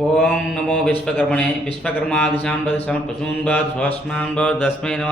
ఓం నమో విశ్వకర్మణే విశ్వకర్మాదిశాంబది సమర్పశూన్బాద్ స్వస్మాన్బాద్ తస్మై నమ.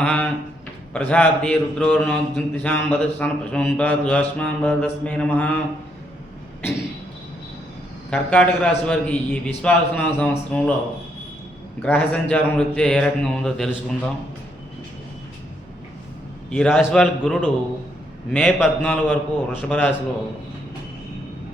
ప్రజాపతి రుద్రోర్ణోగ్జంతిశాంబద సమర్పశూన్బాద్ స్వస్మాన్బాద్ తస్మై నమ. కర్కాటక రాశి వారికి ఈ విశ్వాసన సంవత్సరంలో గ్రహ సంచారం వృత్తి ఏ రకంగా ఉందో తెలుసుకుందాం. ఈ రాశి వాళ్ళకి గురుడు మే పద్నాలుగు వరకు వృషభ రాశిలో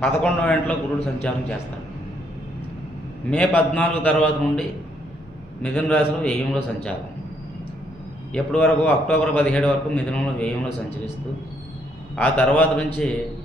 పదకొండవ ఇంట్లో గురుడు సంచారం చేస్తాడు. మే పద్నాలుగు తర్వాత నుండి మిథున రాశిలో వ్యయంలో సంచారం. ఎప్పటి వరకు? అక్టోబర్ పదిహేడు వరకు మిథునంలో వ్యయంలో సంచరిస్తూ ఆ తర్వాత నుంచి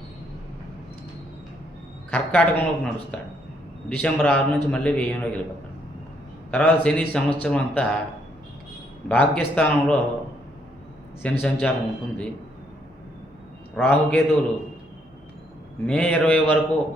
కర్కాటకంలోకి నడుస్తాడు. డిసెంబర్ ఆరు నుంచి మళ్ళీ వ్యయంలోకి వెళ్ళిపోతాడు. తర్వాత శని సంవత్సరం అంతా భాగ్యస్థానంలో శని సంచారం ఉంటుంది. రాహుకేతువులు మే ఇరవై వరకు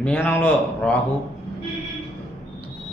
మీనంలో రాహు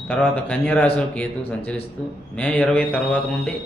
తర్వాత కన్యరాశిలో కేతు సంచరిస్తూ మే ఇరవై తర్వాత నుండి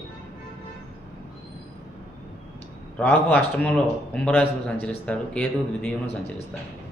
రాహు అష్టమంలో కుంభరాశిలో సంచరిస్తాడు కేతు ద్వితీయంలో సంచరిస్తాడు.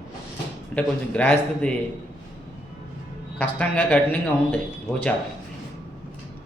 అంటే కొంచెం గ్రహస్థితి కష్టంగా కఠినంగా ఉంది గోచారం.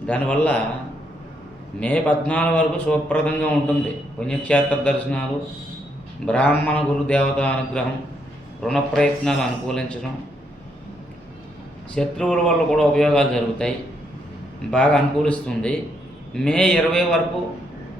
దానివల్ల మే పద్నాలుగు వరకు శుభప్రదంగా ఉంటుంది. పుణ్యక్షేత్ర దర్శనాలు బ్రాహ్మణ గురు దేవత అనుగ్రహం రుణ ప్రయత్నాలు అనుకూలించడం. శత్రువుల వల్ల కూడా ఉపయోగాలు జరుగుతాయి. బాగా అనుకూలిస్తుంది. మే ఇరవై వరకు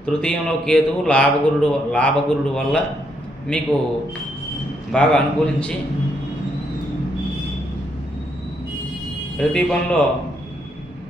తృతీయంలో కేతువు లాభగురుడు లాభగురుడు వల్ల మీకు బాగా అనుకూలించి ప్రతి పనిలో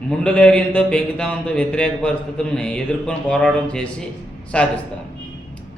ముందు ధైర్యంతో పెంకితనంతో వ్యతిరేక పరిస్థితుల్ని ఎదుర్కొని పోరాటం చేసి సాధిస్తారు.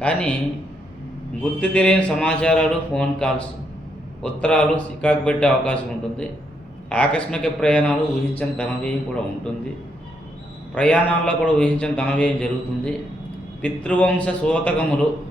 కానీ గుర్తు తెలియని సమాచారాలు ఫోన్ కాల్స్ ఉత్తరాలు సికాకు పెట్టే అవకాశం ఉంటుంది. ఆకస్మిక ప్రయాణాలు ఊహించని ధనవ్యయం కూడా ఉంటుంది. ప్రయాణాల్లో కూడా ఊహించని ధనవ్యయం జరుగుతుంది. పితృవంశ సూతకములు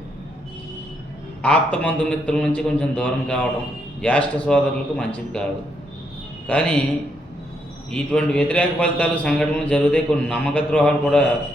ఆప్తబంధుమిత్రుల నుంచి కొంచెం దూరం కావడం జ్యేష్ఠ సోదరులకు మంచిది కాదు. కానీ ఇటువంటి వ్యతిరేక ఫలితాలు సంఘటనలు జరిగితే కొన్ని నమ్మక ద్రోహాలు కూడా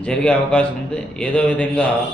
జరిగే అవకాశం ఉంది. ఏదో విధంగా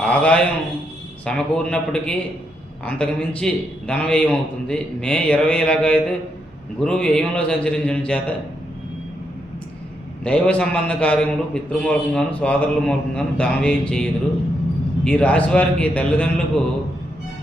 ఆదాయం సమకూరినప్పటికీ అంతకుమించి ధన వ్యయం అవుతుంది. మే ఇరవై లాగా అయితే గురువు వ్యయంలో సంచరించడం చేత దైవ సంబంధ కార్యములు పితృమూలకంగాను సోదరుల మూలకంగాను ధన వ్యయం చేయుదురు. ఈ రాశి వారికి తల్లిదండ్రులకు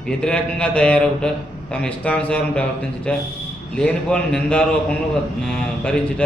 వ్యతిరేకంగా తయారవుట తమ ఇష్టానుసారం ప్రవర్తించుట లేనిపోని నిందారూపంలో భరించుట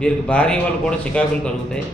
వీరికి భార్య వాళ్ళు కూడా చికాకులు కలుగుతాయి.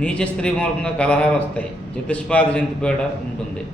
నీచ స్త్రీ మూలకంగా కలహాలు వస్తాయి. చతుష్పాద జంతుపేడ ఉంటుంది.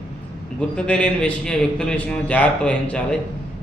గుర్తు తెలియని విషయం వ్యక్తుల విషయంలో జాగ్రత్త వహించాలి.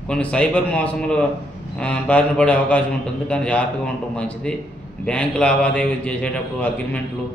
కొన్ని సైబర్ మోసములు బారిన పడే అవకాశం ఉంటుంది. కానీ జాగ్రత్తగా ఉండటం మంచిది. బ్యాంకు లావాదేవీలు చేసేటప్పుడు అగ్రిమెంట్లు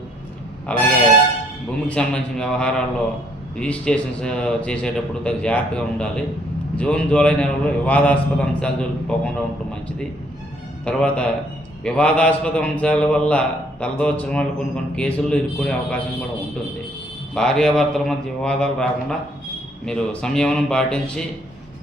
అలాగే భూమికి సంబంధించిన వ్యవహారాల్లో రిజిస్ట్రేషన్స్ చేసేటప్పుడు తగ్గ జాగ్రత్తగా ఉండాలి. జూన్ జూలై నెలలో వివాదాస్పద అంశాలు జోలిపోకుండా ఉండటం మంచిది. తర్వాత వివాదాస్పద అంశాల వల్ల తలదోచడం వల్ల కొన్ని కొన్ని కేసుల్లో ఇరుక్కునే అవకాశం కూడా ఉంటుంది. భార్యాభర్తల మధ్య వివాదాలు రాకుండా మీరు సంయమనం పాటించి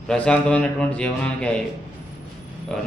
ప్రశాంతమైనటువంటి జీవనానికి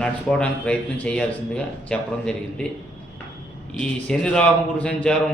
నడుచుకోవడానికి ప్రయత్నం చేయాల్సిందిగా చెప్పడం జరిగింది. ఈ శని రాహు గురు సంచారం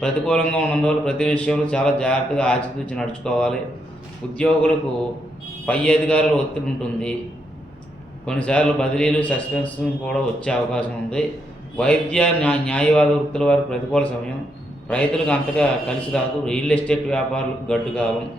ప్రతికూలంగా ఉన్నందువల్ల ప్రతి విషయంలో చాలా జాగ్రత్తగా ఆచితూచి నడుచుకోవాలి. ఉద్యోగులకు పై అధికారుల ఒత్తిడి ఉంటుంది. కొన్నిసార్లు బదిలీలు సస్పెన్స్ కూడా వచ్చే అవకాశం ఉంది. వైద్య న్యాయవాద వృత్తుల వారికి ప్రతికూల సమయం రైతులకు అంతగా కలిసి రాదు. రియల్ ఎస్టేట్ వ్యాపారులకు గడ్డు కాలం.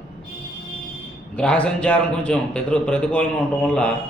గ్రహ సంచారం కొంచెం ప్రతి ప్రతికూలంగా ఉండటం వల్ల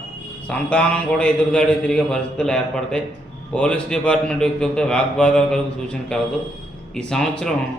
సంతానం కూడా ఎదురుదాడి తిరిగే పరిస్థితులు ఏర్పడతాయి పోలీస్ డిపార్ట్మెంట్ వ్యక్తులతో వాగ్వాదాలు కలుగు సూచన కలదు. ఈ సంవత్సరం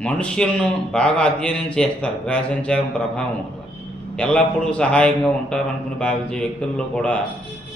మనుష్యులను బాగా అధ్యయనం చేస్తారు. గ్రహ సంచారం ప్రభావం వల్ల. ఎల్లప్పుడూ సహాయంగా ఉంటారనుకుని భావించే వ్యక్తుల్లో కూడా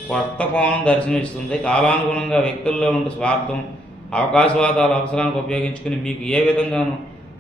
కొత్త కోణం దర్శనమిస్తుంది. కాలానుగుణంగా వ్యక్తుల్లో ఉండే స్వార్థం అవకాశవాదాల అవసరానికి ఉపయోగించుకుని మీకు ఏ విధంగానూ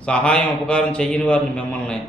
సహాయం ఉపకారం చెయ్యని వారిని మిమ్మల్ని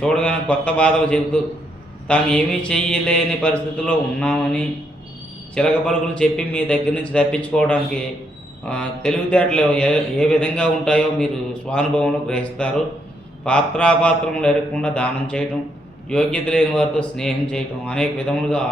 చూడగానే కొత్త బాధలు చెబుతూ తాము ఏమీ చెయ్యలేని పరిస్థితిలో ఉన్నామని చిలక పలుకులు చెప్పి మీ దగ్గర నుంచి తప్పించుకోవడానికి తెలివితేటలు ఏ ఏ విధంగా ఉంటాయో మీరు స్వానుభవంలో గ్రహిస్తారు. పాత్రాపాత్రములు ఎరగకుండా దానం చేయటం యోగ్యత లేని వారితో స్నేహం చేయటం అనేక విధములుగా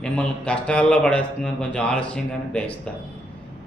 మిమ్మల్ని కష్టాల్లో పడేస్తుందని కొంచెం ఆలస్యంగానే గ్రహిస్తారు.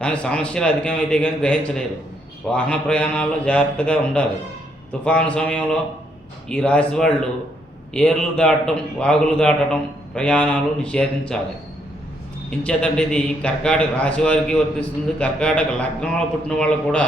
కానీ సమస్యలు అధికమైతే కానీ గ్రహించలేరు. వాహన ప్రయాణాల్లో జాగ్రత్తగా ఉండాలి. తుఫాను సమయంలో ఈ రాశి వాళ్ళు ఏర్లు దాటడం వాగులు దాటడం ప్రయాణాలు నిషేధించాలి. ఇంచేతంటే ఇది కర్కాటక రాశి వారికి వర్తిస్తుంది. కర్కాటక లగ్నంలో పుట్టిన వాళ్ళు కూడా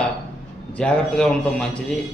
జాగ్రత్తగా ఉండటం మంచిది.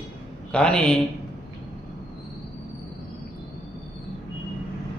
కానీ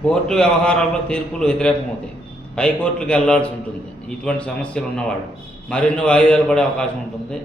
కోర్టు వ్యవహారాల్లో తీర్పులు వ్యతిరేకమవుతాయి. పైకోర్టులకు వెళ్ళాల్సి ఉంటుంది. ఇటువంటి సమస్యలు ఉన్నవాళ్ళు. మరిన్ని వాయిదాలు పడే అవకాశం ఉంటుంది.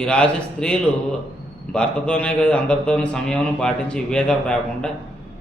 ఈ రాశి స్త్రీలు భర్తతోనే కదా అందరితోనే సమయం పాటించి విభేదాలు రాకుండా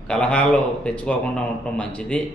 కలహాలు తెచ్చుకోకుండా ఉండటం మంచిది.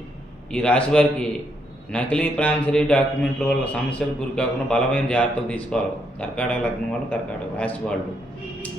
ఈ రాశి వారికి నకిలీ ప్రామిసరీ డాక్యుమెంట్ల వల్ల సమస్యలు గురి కాకుండా బలమైన జాగ్రత్తలు తీసుకోవాలి. కర్కాటక లగ్నం వాళ్ళు కర్కాటక రాశి వాళ్ళు.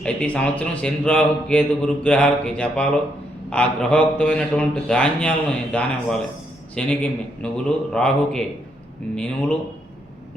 అయితే ఈ సంవత్సరం శని రాహు కేతు గురుగ్రహాలకి జపాలో ఆ గ్రహోక్తమైనటువంటి ధాన్యాలను దానం ఇవ్వాలి. శనికి మి- నువ్వులు రాహుకి మినుములు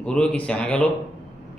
గురువుకి శనగలు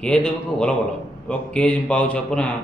కేతువుకు ఉలవలు. ఒక కేజీ పావు చొప్పున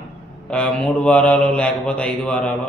మూడు వారాలు లేకపోతే ఐదు వారాలు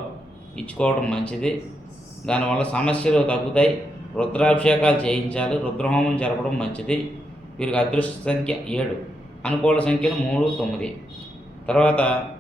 ఇచ్చుకోవడం మంచిది. దానివల్ల సమస్యలు తగ్గుతాయి. రుద్రాభిషేకాలు చేయించాలి. రుద్రహోమం జరపడం మంచిది. వీరికి అదృష్ట సంఖ్య ఏడు. అనుకూల సంఖ్యలు మూడు తొమ్మిది. తర్వాత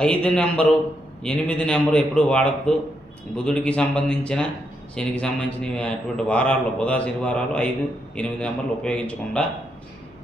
ఐదు నెంబరు ఎనిమిది నెంబరు ఎప్పుడు వాడద్దు. బుధుడికి సంబంధించిన శనికి సంబంధించిన అటువంటి వారాల్లో బుధ శనివారాలు ఐదు ఎనిమిది నెంబర్లు ఉపయోగించకుండా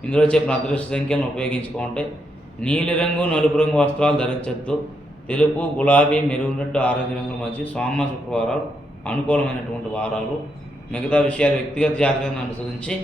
ఇందులో చెప్పిన అదృష్ట సంఖ్యలను ఉపయోగించుకుంటే నీలిరంగు నలుపు రంగు వస్త్రాలు ధరించద్దు. తెలుపు గులాబీ మెరూన్ రెడ్ ఆరెంజ్ రంగుల మధ్య సోమ శుక్రవారాలు అనుకూలమైనటువంటి వారాలు. మిగతా విషయాలు వ్యక్తిగత జాతకాన్ని అనుసరించి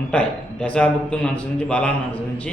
ఉంటాయి. దశాభుక్తులను అనుసరించి బలాన్ని అనుసరించి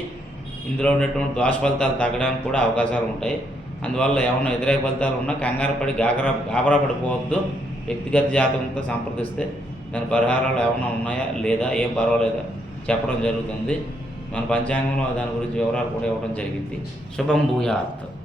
ఇందులో ఉన్నటువంటి దోష ఫలితాలు తగ్గడానికి కూడా అవకాశాలు ఉంటాయి. అందువల్ల ఏమైనా వ్యతిరేక ఫలితాలు ఉన్నా కంగారు పడి గాబరా గాబరా పడిపోవద్దు. వ్యక్తిగత జాతకంతో సంప్రదిస్తే దాని పరిహారాలు ఏమైనా ఉన్నాయా? లేదా? ఏం పర్వాలేదా? చెప్పడం జరుగుతుంది. మన పంచాంగంలో దాని గురించి వివరాలు కూడా ఇవ్వడం జరిగింది. శుభం భూయాత్.